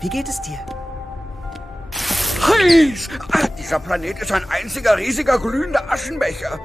Wie geht es dir? Heiß! Dieser Planet ist ein einziger riesiger glühender Aschenbecher.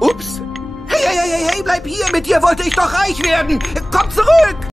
Ups. Hey, hey, hey, hey, hey, bleib hier. Mit dir wollte ich doch reich werden. Komm zurück.